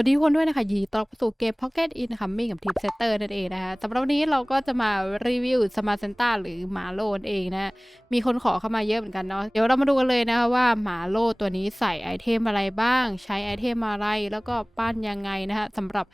วัสดีทุกคนด้วยนะคะยีต้อนรับเข้าสู่เกม Pocket Incoming กับทีมเซตเตอร์นั่นเองนะคะสำหรับวันนี้เราก็จะมารีวิวสมาร์เซนต้าหรือหมาโลนเองนะมีคนขอเข้ามาเยอะเหมือนกันเนาะเดี๋ยวเรามาดูกันเลยนะคะว่าหมาโลตัวนี้ใส่ไอเทมอะไรบ้าง ใช้ไอเทมอะไร แล้วก็ปั้นยังไงนะคะสำหรับ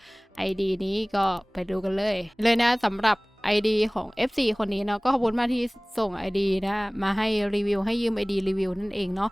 ID นี้ก็ไปดูกันเลย เลยนะสำหรับ ID ของ FC คนนี้เนาะก็ขอบคุณมากที่ส่ง ID นะมาให้รีวิวให้ยืม ID รีวิวนั่นเองเนาะ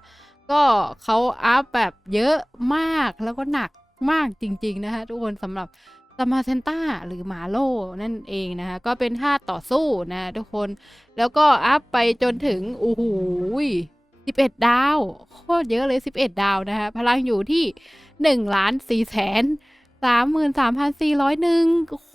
ก็เขาอัพแบบเยอะมากแล้วก็หนัก มากจริง ๆ นะคะทุกคนสำหรับสมาเซนต้าหรือหมาโลนั่นเองนะคะก็เป็นท่าต่อสู้นะทุกคนแล้วก็อัพไปจนถึงโอ้โห11 ดาว โคตรเยอะเลย 11 ดาวนะคะพลังอยู่ที่ 1 ล้าน4แสน33,401โอ้โห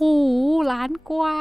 ล้านกว่า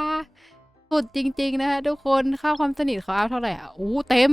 สุดจริง ๆ นะคะทุกคนค่าความสนิทเขาอัพเท่าไหร่อะโอ้เต็ม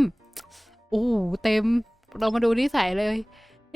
โอ้เต็มเรามาดูนิสัยเลย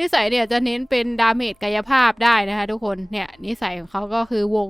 นิสัยเนี่ยจะเน้นเป็นดาเมจกายภาพได้นะคะทุกคนเนี่ยนิสัยของเขาก็คือวง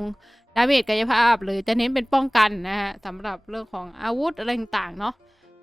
ดาเมจกายภาพ หรือจะเน้นเป็นป้องกันนะฮะสำหรับเรื่องของอาวุธอะไรต่างๆเนาะ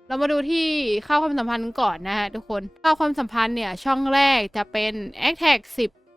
เรามาดูที่ค่าความสัมพันธ์ก่อนนะฮะทุกคนค่าความสัมพันธ์เนี่ยช่องแรกจะเป็น a t t a c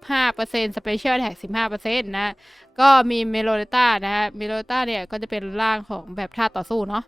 15% Special Attack 15%นะก็มีเมโลเดต้านะฮะเมโลเดต้าเนี่ยก็จะเป็นร่างของแบบท่าต่อสู้เนาะ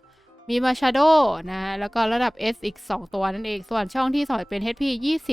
มีมาชาโดนะฮะแล้วก็ระดับ S อีก 2 ตัวนั่นเอง ส่วนช่องที่2เป็น HP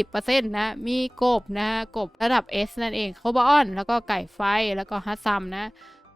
20%นะ มีกบนะกบระดับ S นั่นเองโคบออนแล้วก็ไก่ไฟแล้วก็ฮัตซัมนะ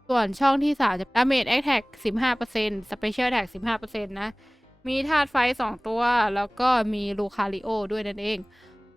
ส่วนช่องที่ 3 จะดาเมจแอคแท็ก15% Special Attack 15%นะ มีธาตุไฟ 2 ตัว แล้วก็มีลูคาริโอด้วยนั่นเอง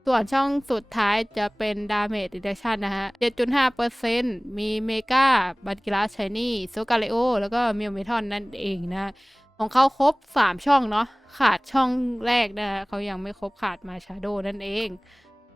ส่วนช่องสุดท้ายจะเป็นดาเมจ r e d u c t i o n นะฮะ 7.5%มีเมกาบันกิลาชายนี่โซกาเลโอแล้วก็มิวเมทอนนั่นเองนะ ของเขาครบ 3 ช่องเนาะขาดช่องแรกนะคะเขายังไม่ครบขาดมาชาโดนั่นเอง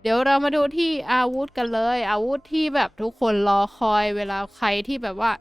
เดี๋ยวเรามาดูที่อาวุธกันเลย อาวุธที่แบบทุกคนรอคอยเวลาใครที่แบบว่า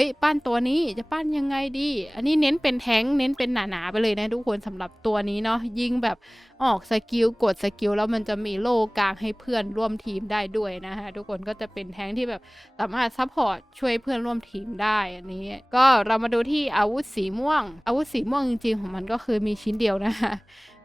ฮ้ยปั้นตัวนี้จะปั้นยังไงดี อันนี้เน้นเป็นแท้งเน้นเป็นหนาๆไปเลยนะทุกคนสำหรับตัวนี้เนาะยิงแบบออกสกิลกดสกิลแล้วมันจะมีโลกลางให้เพื่อนร่วมทีมได้ด้วยนะฮะทุกคนก็จะเป็นแท้งที่แบบสามารถซัพพอร์ตช่วยเพื่อนร่วมทีมได้อันนี้ ก็เรามาดูที่อาวุธสีม่วง อาวุธสีม่วงจริงๆของมันก็คือมีชิ้นเดียวนะคะ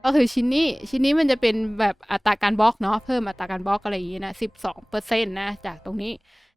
ก็คือชิ้นนี้ชิ้นนี้มันจะเป็นแบบอัตราการบล็อกเนาะเพิ่มอัตราการบล็อกอะไรอย่างงี้นะ12%นะจากตรงนี้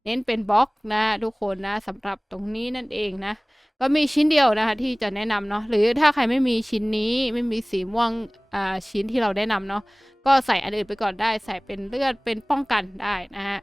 เน้นเป็นบล็อกนะทุกคนนะสำหรับตรงนี้นั่นเองนะ ก็มีชิ้นเดียวนะคะที่จะแนะนำเนาะหรือถ้าใครไม่มีชิ้นนี้ไม่มีสีม่วงอ่าชิ้นที่เราแนะนำเนาะก็ใส่อันอื่นไปก่อนได้ ใส่เป็นเลือดเป็นป้องกันได้นะฮะ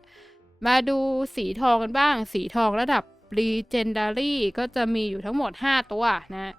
มาดูสีทองกันบ้าง สีทองระดับ Legendary ก็จะมีอยู่ทั้งหมด 5 ตัวนะ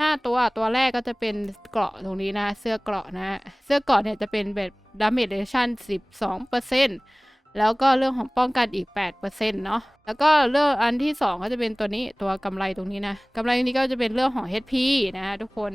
ห้าตัวตัวแรกก็จะเป็นเกราะตรงนี้นะ เสื้อเกราะนะ เสื้อเกราะเนี่ยจะเป็นแบบ Damage Reduction 12% แล้วก็เรื่องของป้องกันอีก 8%เนาะ แล้วก็เรื่องอันที่ 2 ก็จะเป็นตัวนี้ตัวกำไรตรงนี้นะกำไรตรงนี้ก็จะเป็นเรื่องของ HP นะทุกคน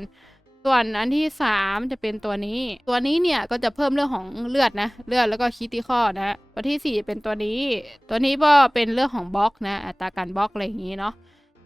ส่วนอันที่ 3 จะเป็นตัวนี้ ตัวนี้เนี่ยก็จะเพิ่มเรื่องของเลือดนะเลือดแล้วก็คิติคอนะตัวที่ 4 เป็นตัวนี้ ตัวนี้ก็เป็นเรื่องของบล็อกนะอัตราการบล็อกอะไรอย่างนี้เนาะ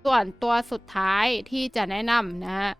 ส่วนตัวสุดท้ายที่จะแนะนำนะฮะ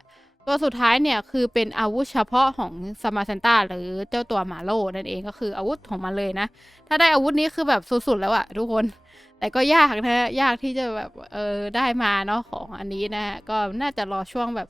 ตัวสุดท้ายเนี่ยคือเป็นอาวุธเฉพาะของสมาเซนต้าหรือเจ้าตัวหมาโลนั่นเองก็คืออาวุธของมันเลยนะ ถ้าได้อาวุธนี้คือแบบสุดๆแล้วอะทุกคน แต่ก็ยากนะยากที่จะแบบเออได้มาเนาะของอันนี้นะฮะก็น่าจะรอช่วงแบบ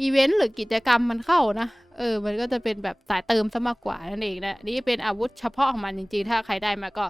อีเวนต์หรือกิจกรรมมันเข้านะ เออ มันก็จะเป็นแบบสายเติมซะมากกว่านั่นเองนะ นี่เป็นอาวุธเฉพาะของมันจริงๆ ถ้าใครได้มาก็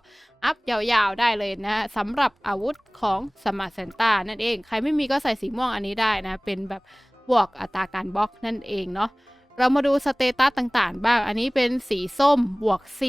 อัพยาวๆได้เลยนะสำหรับอาวุธของสมาร์เซนต้านั่นเอง ใครไม่มีก็ใส่สีม่วงอันนี้ได้นะ เป็นแบบ บวกอัตราการบล็อกนั่นเองเนาะเรามาดูสเตตัสต่างๆ บ้าง อันนี้เป็นสีส้มบวก C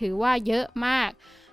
ถือว่าเยอะมาก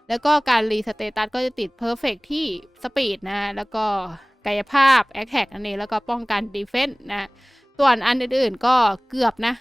แล้วก็การรีสเตตัสก็จะติดเพอร์เฟกที่สปีดนะ แล้วก็กายภาพ แอคแท็กนั่นเองแล้วก็ป้องกันดีเฟนต์นะ ส่วนอันอื่นๆก็เกือบนะ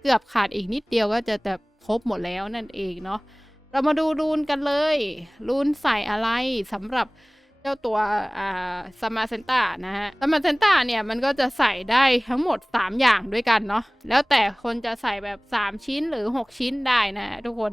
เกือบขาดอีกนิดเดียวก็จะจะครบหมดแล้วนั่นเองเนาะ เรามาดูรูนกันเลย รูนใส่อะไรสำหรับ เจ้าตัวอ่าสมาเซนต้านะฮะสมาเซนต้าเนี่ยมันก็จะใส่ได้ทั้งหมด 3 อย่างด้วยกันเนาะแล้วแต่คนจะใส่แบบ 3 ชิ้นหรือ 6 ชิ้นได้นะทุกคน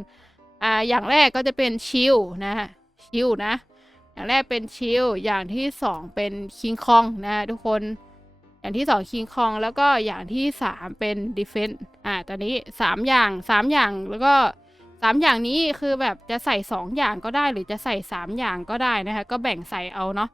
อ่าอย่างแรกก็จะเป็นชิลนะฮะชิลนะ อย่างแรกเป็นชิลอย่างที่ 2 เป็นคิงคองนะทุกคนอย่างที่2คิงคองแล้วก็อย่างที่ 3 เป็นดิเฟนต์อ่าตอนนี้ 3 อย่าง 3 อย่างแล้วก็ 3อย่างนี้คือแบบจะใส่ 2 อย่างก็ได้หรือจะใส่ 3 อย่างก็ได้นะคะ ก็แบ่งใส่เอาเนาะ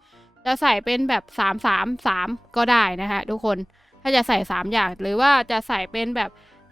จะใส่เป็นแบบ 3 3 3 ก็ได้นะคะทุกคนถ้าจะใส่ 3 อย่างหรือว่าจะใส่เป็นแบบ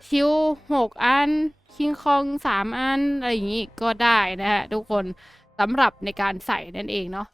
ชิว6 อันคิงคอง 3 อันอะไรอย่างนี้ก็ได้นะฮะทุกคนสำหรับในการใส่นั่นเองเนาะ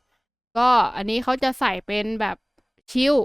ก็อันนี้เขาจะใส่เป็นแบบชิล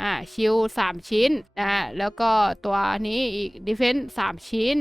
อ่าชิลสามชิ้นนะฮะแล้วก็ตัวนี้อีกดิเฟนส์สามชิ้น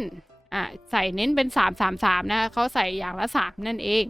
อ่าใส่เน้นเป็น 3 3 3นะเขาใส่อย่างละ 3 นั่นเอง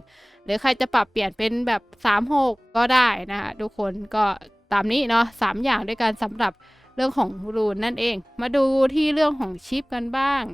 หรือใครจะปรับเปลี่ยนเป็นแบบ 3 6 ก็ได้นะฮะทุกคนก็ตามนี้เนาะสามอย่างด้วยกันสำหรับเรื่องของรูนนั่นเอง มาดูที่เรื่องของชิปกันบ้าง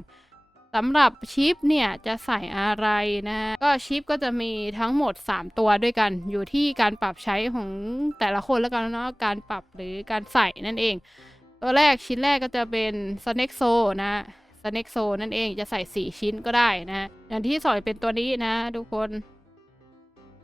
สำหรับชิปเนี่ยจะใส่อะไรนะ ก็ชิปก็จะมีทั้งหมด 3 ตัวด้วยกันอยู่ที่การปรับใช้ของแต่ละคนแล้วกันเนาะการปรับหรือการใส่นั่นเอง ตัวแรกชิ้นแรกก็จะเป็น Snake s o นะ สเน็กโซนั่นเองจะใส่ 4 ชิ้นก็ได้นะอย่างที่สองเป็นตัวนี้นะทุกคน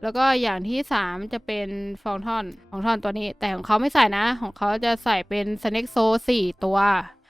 แล้วก็อย่างที่ 3 จะเป็นฟองท่อนฟองท่อนตัวนี้ แต่ของเขาไม่ใส่นะ ของเขาจะใส่เป็น Snake s o 4ตัว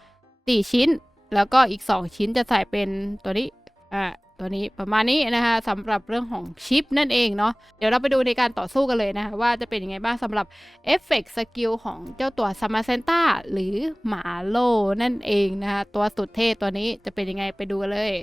4 ชิ้น แล้วก็อีก 2 ชิ้นจะใส่เป็นตัวนี้อ่า ตัวนี้ประมาณนี้นะคะสำหรับเรื่องของชิปนั่นเองเนาะเดี๋ยวเราไปดูในการต่อสู้กันเลยนะคะว่าจะเป็นยังไงบ้างสำหรับเอฟเฟกต์สกิลของเจ้าตัวซัมมาเซนต้าหรือหมาโลนั่นเองนะคะตัวสุดเท่ตัวนี้จะเป็นยังไงไปดูกันเลย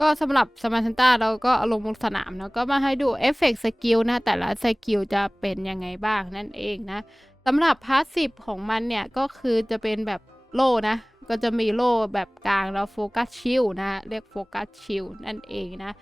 ก็สำหรับสมาร์ทเซนต้าเราก็ลงสนามเนาะก็มาให้ดูเอฟเฟกต์สกิลนะแต่ละสกิลจะเป็นยังไงบ้างนั่นเองนะสำหรับพาสซีฟของมันเนี่ยก็คือจะเป็นแบบ โล่นะ ก็จะมีโล่แบบกลางแล้วโฟกัสชิลนะ เรียกโฟกัสชิลนั่นเองนะ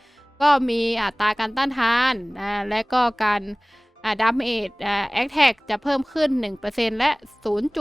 ก็มีอัตราการต้านทานนะและก็การดาเมจอ่าแอคแท็กจะเพิ่มขึ้น 1%และ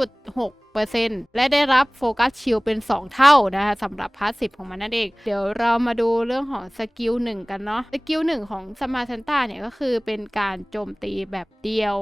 0.6%และได้รับโฟกัสชิลเป็น 2 เท่านะคะสำหรับพาสซีฟของมันนั่นเอง เดี๋ยวเรามาดูเรื่องของสกิลหนึ่งกันเนาะ สกิลหนึ่งของสมาร์ทันต้าเนี่ยก็คือเป็นการโจมตีแบบเดียว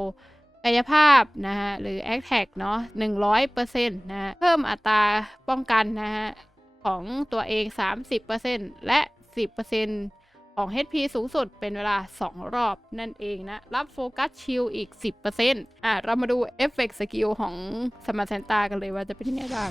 กายภาพนะฮะหรือ a c t a c เนาะ100%นะฮะเพิ่มอัตราป้องกันนะฮะของตัวเอง 30%และ 10%ของ HP สูงสุดเป็นเวลา 2 รอบนั่นเองนะ รับโฟกัสชิลอีก 10%อะ เรามาดูเอฟเฟกต์สกิลของสมาร์ a นตากันเลยว่าจะเป็นยังไงบ้าง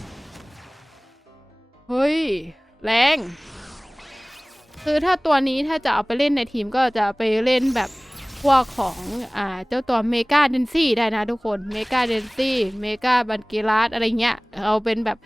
เฮ้ย แรง คือถ้าตัวนี้ถ้าจะเอาไปเล่นในทีมก็จะไปเล่นแบบ พวกของอ่าเจ้าตัวเมกาเดนซี่ได้นะทุกคนเมกาเดนซี่เมกาบันกิรัสอะไรเงี้ยเอาเป็นแบบ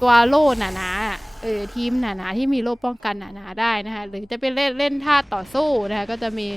ตัวโล่หนาๆอะเออทีมหนาๆที่มีโล่ป้องกันหนาๆได้นะคะหรือจะเป็นเล่นเล่นท่าต่อสู้นะคะก็จะมี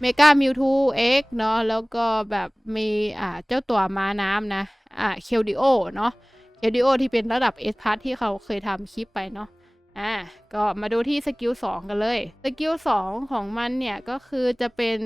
เมกามิวทูเอ็กเนาะแล้วก็แบบมีอ่าเจ้าตัวม้าน้ำนะอ่าเคลดิโอเนาะเคลดิโอที่เป็นระดับเอสพาร์ที่เขาเคยทำคลิปไปเนาะอ่าก็มาดูที่สกิล2กันเลย สกิล2ของมันเนี่ยก็คือจะเป็น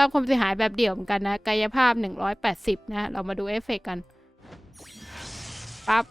สร้างความเสียหายแบบเดี่ยวเหมือนกันนะ กายภาพ 180 นะ เรามาดูเอฟเฟกต์กันปั๊บ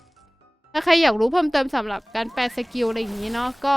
ถ้าใครอยากรู้เพิ่มเติมสำหรับการแปลสกิลอะไรอย่างนี้เนาะก็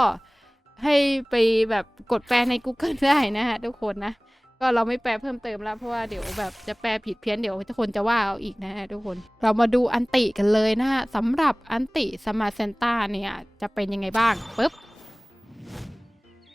ให้ไปแบบกดแปลใน Google ได้นะฮะทุกคนนะ ก็เราไม่แปลเพิ่มเติมแล้วเพราะว่าเดี๋ยวแบบจะแปลผิดเพี้ยนเดี๋ยวทุกคนจะว่าเอาอีกนะฮะทุกคน เรามาดูอันติกันเลยนะฮะสำหรับอันติสมาเซนต้าเนี่ยจะเป็นยังไงบ้างปึ๊บ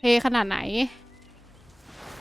เทขนาดไหน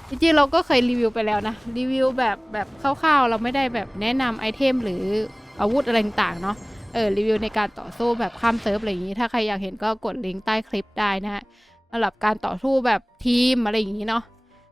จริงๆเราก็เคยรีวิวไปแล้วนะ รีวิวแบบแบบคร่าวๆ เราไม่ได้แบบแนะนำไอเทมหรืออาวุธอะไรต่างๆเนาะเออรีวิวในการต่อสู้แบบข้ามเซิร์ฟอะไรอย่างนี้ ถ้าใครอยากเห็นก็กดลิงก์ใต้คลิปได้นะฮะสำหรับการต่อสู้แบบทีมอะไรอย่างนี้เนาะ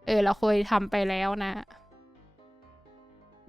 เออ เราเคยทำไปแล้วนะ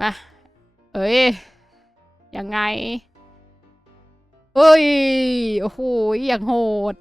มาเอ้ยยังไงเอ้ยโอ้โหอย่างโหด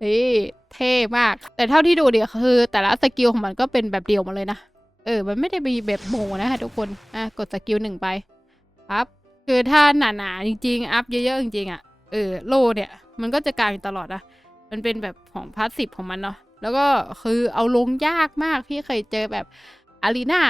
เฮ้ยเท่มาก แต่เท่าที่ดูเนี่ยคือ แต่ละสกิลของมันก็เป็นแบบเดียวมาเลยนะ เออ มันไม่ได้มีแบบโมนะคะทุกคน อะ กดสกิลหนึ่งไปครับคือถ้าหนาๆจริงๆ อัพเยอะๆ จริงๆ อะ เออ โลเนี่ย มันก็จะกลางอยู่ตลอดนะ มันเป็นแบบของพาสซีฟของมันเนาะ แล้วก็คือเอาลงยากมาก พี่เคยเจอแบบอารีนา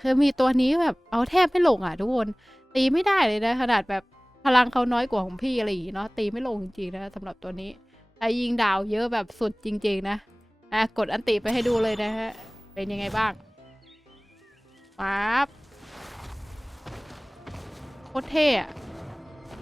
คือมีตัวนี้แบบเอาแทบไม่ลงอะทุกคน ตีไม่ได้เลยนะ ขนาดแบบพลังเขาน้อยกว่าของพี่อะไรอย่างเนาะ ตีไม่ลงจริงๆนะสำหรับตัวนี้ ไอยิงดาวเยอะแบบสุดจริง ๆ นะอะกดอันติไปให้ดูเลยนะฮะ เป็นยังไงบ้างปั๊บโคตรเท่อะ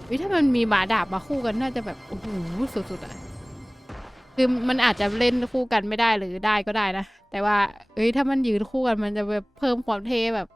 วิถ้ามันมีหมาดาบมาคู่กันน่าจะแบบโอ้โหสุดๆอะคือมันอาจจะเล่นคู่กันไม่ได้หรือได้ก็ได้นะ แต่ว่า เอ้ยถ้ามันยืนคู่กันมันจะแบบเพิ่มความเท่แบบ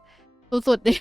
สุดๆเลย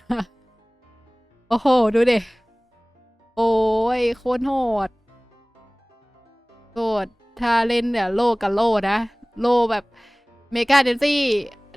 โอ้โห ดูดิ โอ้ยโคตรโหด โหดถ้าเล่นเนี่ยโลกับโลนะ โลแบบเมกาเดนซี่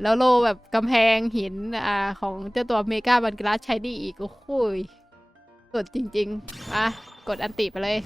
แล้วโลแบบกำแพงหินอ่าของเจ้าตัวเมกาบันกราสใช้ดีอีก โอ้โหยสดจริงๆมากดอันติไปเลย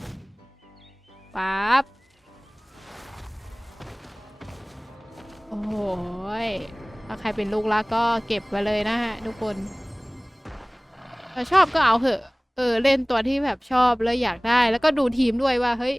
ปั๊บโอ้โหยถ้าใครเป็นลูกรักก็เก็บไว้เลยนะฮะทุกคนถ้าชอบก็เอาเถอะ เออ เล่นตัวที่แบบชอบแล้วอยากได้ แล้วก็ดูทีมด้วยว่า เฮ้ย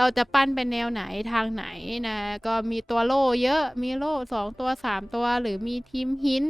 เราจะปั้นเป็นแนวไหนทางไหนนะ ก็มีตัวโล่เยอะมีโล่สองตัวสามตัว หรือมีทีมหิน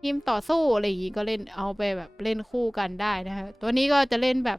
ทีมต่อสู้อะไรอย่างงี้ก็เล่นเอาไปแบบเล่นคู่กันได้นะคะตัวนี้ก็จะเล่นแบบ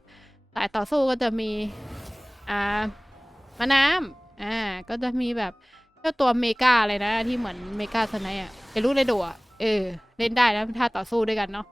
สายต่อสู้ก็จะมีอ่ามาน้ำอ่าก็จะมีแบบเจ้าตัวเมกาอะไรนะที่เหมือนเมกาสไนอะเป็นลูกในโดอะเออเล่นได้นะถ้าต่อสู้ด้วยกันเนาะ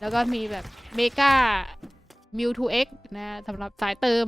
แล้วก็มีแบบเมกามิวทูเอ็กนะสำหรับสายเติม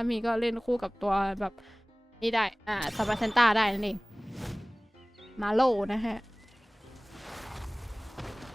ถ้ามีก็เล่นคู่กับตัวแบบนี่ได้ อ่าซาบาเซนต้าได้นั่นเอง มาโลนะฮะ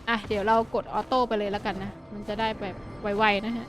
อะ เดี๋ยวเรากดออโต้ไปเลยแล้วกันนะ มันจะได้แบบไวๆนะฮะ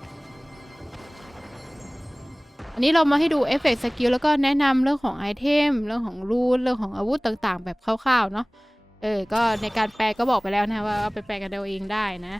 อันนี้เรามาให้ดูเอฟเฟกต์สกิลแล้วก็แนะนำเรื่องของไอเทม เรื่องของรูนเรื่องของอาวุธต่างๆ แบบคร่าวๆ เนาะ เออ ก็ในการแปลก็บอกไปแล้วนะว่าเอาไปแปลกันเอาเองได้นะ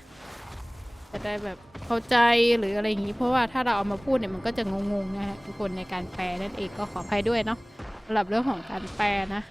จะได้แบบเข้าใจหรืออะไรอย่างนี้ เพราะว่าถ้าเราเอามาพูดเนี่ยมันก็จะงงๆนะฮะทุกคนในการแปลนั่นเองก็ขออภัยด้วยเนาะสำหรับเรื่องของการแปลนะ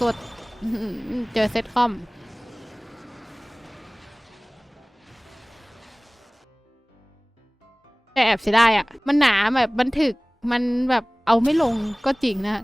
สดๆอื้อหือเจอเซตคอมแต่แอบเสียดายอะ มันหนาแบบมันถึกมันแบบเอาไม่ลงก็จริงนะ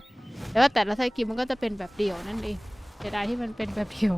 แต่ว่าแต่ละไซกิลมันก็จะเป็นแบบเดี่ยวนั่นเองเสียดายที่มันเป็นแบบเดี่ยว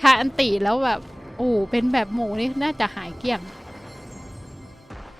ถ้าอันตีแล้วแบบ โอ้เป็นแบบหมูนี่น่าจะหายเกลี้ยง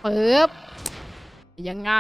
ปึ๊บยังไง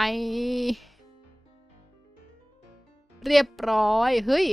เรียบร้อย เฮ้ย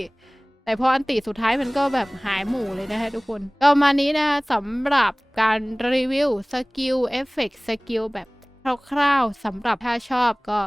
แต่พออันติสุดท้ายมันก็แบบหายหมู่เลยนะฮะทุกคน ก็มานี้นะสำหรับการรีวิวสกิลเอฟเฟกสกิลแบบคร่าวๆสำหรับถ้าชอบก็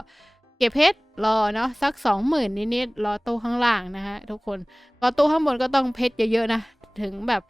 เก็บเพชรรอเนาะสัก 20,000 นิดๆรอตู้ข้างล่างนะฮะทุกคนก็ตู้ข้างบนก็ต้องเพชรเยอะๆนะ ถึงแบบ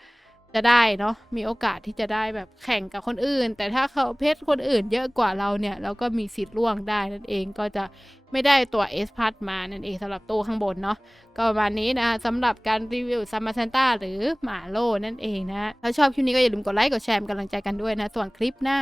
จะได้เนาะมีโอกาสที่จะได้แบบแข่งกับคนอื่น แต่ถ้าเขาเพชรคนอื่นเยอะกว่าเราเนี่ย เราก็มีสิทธิ์ล่วงได้นั่นเองก็จะไม่ได้ตัว S พัดมานั่นเองสำหรับตู้ข้างบนเนาะก็ประมาณนี้นะคะสำหรับการรีวิวซัมมาเซนต้าหรือหมาโลนั่นเองนะถ้าชอบคลิปนี้ก็อย่าลืมกดไลค์กดแชร์กำลังใจกันด้วยนะ ส่วนคลิปหน้า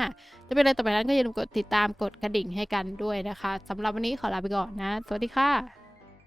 จะเป็นอะไรต่อไปนั้นก็อย่าลืมกดติดตามกดกระดิ่งให้กันด้วยนะคะสำหรับวันนี้ขอลาไปก่อนนะ สวัสดีค่ะ